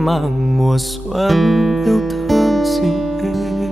em mang mùa xuân yêu thương dịu êm.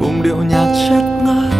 Cùng điệu nhạc chất ngất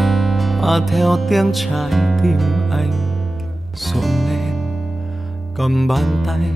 hòa theo tiếng trái tim anh rộn lên. Cầm bàn tay,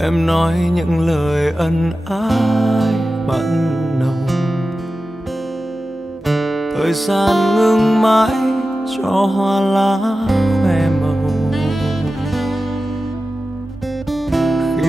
em nói những lời ân ái mặn nồng. Thời gian ngưng mãi cho hoa lá khoe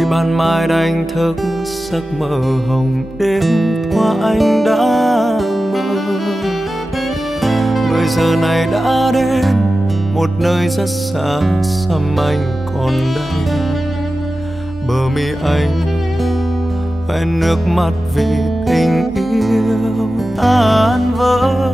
ban mai đánh thức giấc mơ hồng đêm qua anh đã mơ. Người giờ này đã đến, một nơi rất xa xăm anh còn đây bờ mi anh hoen nước mắt vì tình yêu tan vỡ.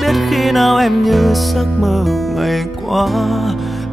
Biết khi nào em như giấc mơ ngày qua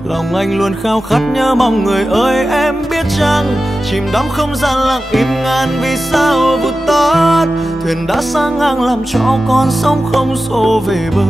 lòng anh luôn khao khát nhớ mong người ơi, em biết chăng? Chìm đắm không gian lặng im ngàn vì sao vụt tắt? Thuyền đã sang ngang làm cho con sóng không xô về bờ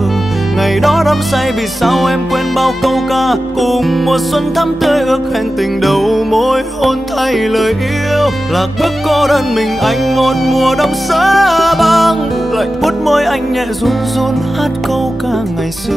ngày đó đắm say vì sao em quên bao câu ca cùng mùa xuân thắm tươi ước hẹn tình đầu môi hôn thay lời yêu. Lạc bước cô đơn mình anh một mùa đông xa băng lạnh bút môi anh nhẹ run run hát câu ca ngày xưa.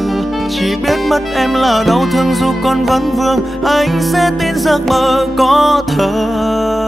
Chỉ biết mất em là đau thương dù còn vẫn vương, anh sẽ tin giấc mơ có thờ.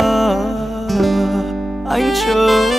Anh chờ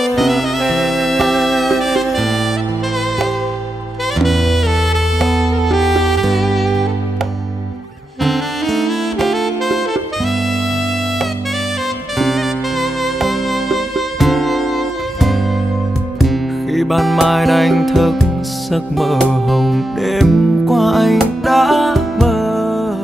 ban mai đánh thức giấc mơ hồng đêm qua anh đã mơ.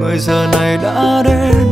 Người giờ này đã đến,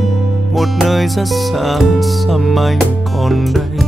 một nơi rất xa, xăm anh còn đây.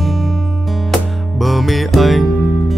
Bờ mi anh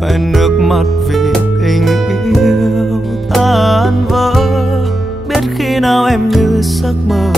hoen nước mắt vì tình yêu tan vỡ. Biết khi nào em như giấc mơ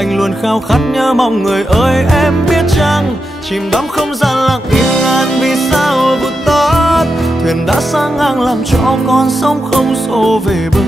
anh luôn khao khát nhớ mong người ơi, em biết chăng? Chìm đắm không gian lặng yên an vì sao vụt tắt? Thuyền đã sang ngang làm cho con sóng không xô về bờ.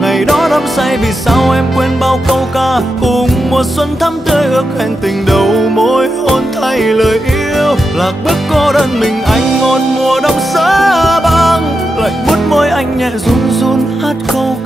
Ngày đó đắm say vì sao em quên bao câu ca? Cùng mùa xuân thắm tươi ước hẹn tình đầu môi hôn thay lời yêu. Lạc bước cô đơn mình anh ngon mùa đông xa băng. Lạnh buốt môi anh nhẹ run run hát câu ca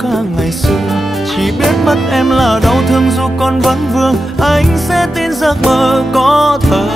mất em là đau thương dù con vẫn vương. Anh sẽ tin giấc mơ có thật.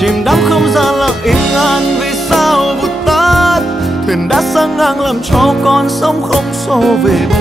Chìm đắm không gian lặng im an vì sao vụt tắt. Thuyền đã sang ngang làm cho con sóng không xô về bờ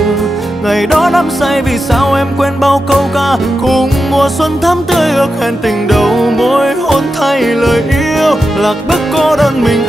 ngày đó đắm say vì sao em quên bao câu ca. Cùng mùa xuân thắm tươi ước hẹn tình đầu môi hôn thay lời yêu. Lạc bước cô đơn mình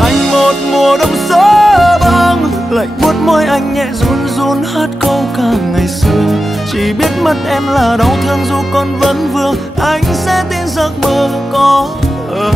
là đau thương dù con vẫn vương, anh sẽ tin giấc mơ có ở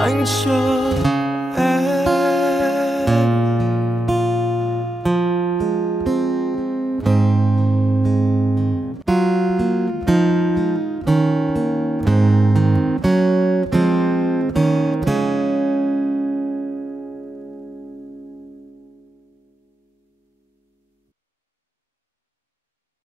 anh chờ